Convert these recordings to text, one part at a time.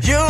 You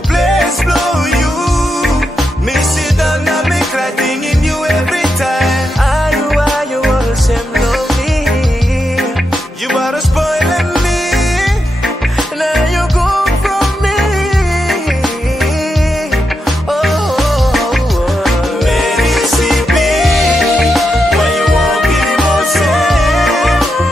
place blow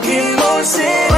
talking more sense.